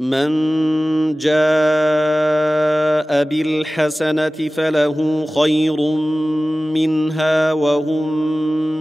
من جاء بالحسنة فله خير منها وهم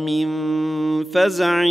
من فزع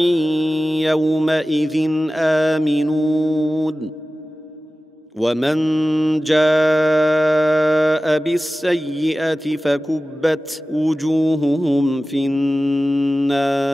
يومئذ آمنون. ومن جاء بالسيئة فكبت وجوههم في النار.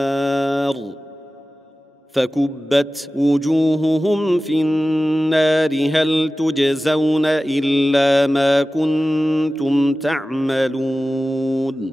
فكبت وجوههم في النار. هل تجزون إلا ما كنتم تعملون؟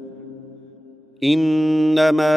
إنما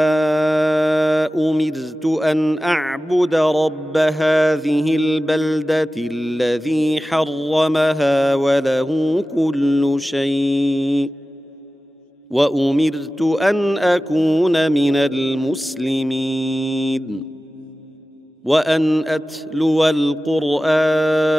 أمرت أن أعبد رب هذه البلدة الذي حرمها وله كل شيء. وأمرت أن أكون من المسلمين. وأن أتلو القرآن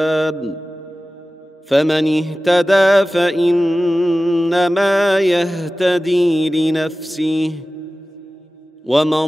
فمن اهتدى فإنما يهتدي لنفسه ومن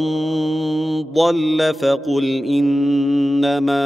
ضل فقل إنما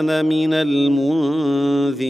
أنا من المنذرين.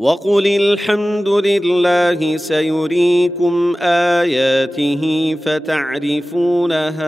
وقل الحمد لله سيريكم آياته فتعرفونها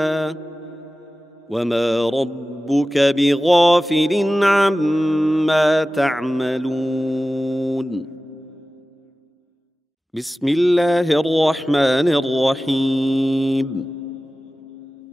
وما ربك بغافل عما تعملون. بسم الله الرحمن الرحيم.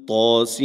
طاسيم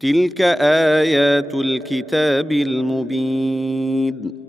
تلك ايات الكتاب المبين.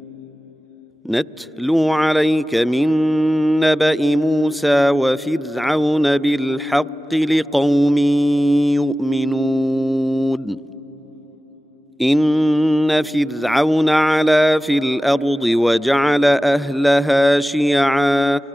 نتلو عليك من نبأ موسى وفرعون بالحق لقوم يؤمنون. إن فرعون علا في الأرض وجعل أهلها شيعا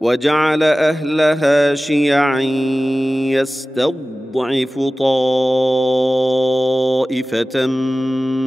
وجعل أهلها شيعا يستضعف طائفة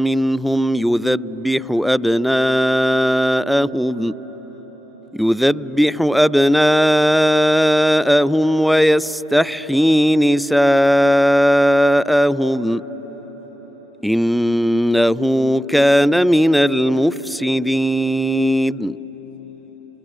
منهم يذبح أبناءهم يذبح أبناءهم ويستحيي نساءهم. إنه كان من المفسدين.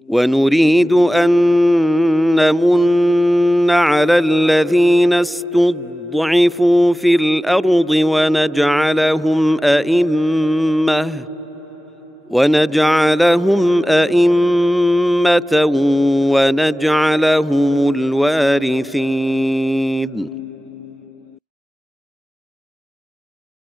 ونريد أن نمن على الذين استضعفوا في الأرض ونجعلهم أئمة ونجعلهم أئمة ونجعلهم الوارثين.